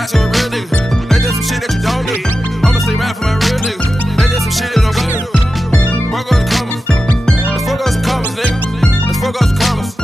hot to a real nigga. That's just some shit that you don't do. I'ma stay right for my real nigga. They did some shit that I'm going to. Work on the commas. Let's fuck up some commas, nigga. Let's fuck up some commas.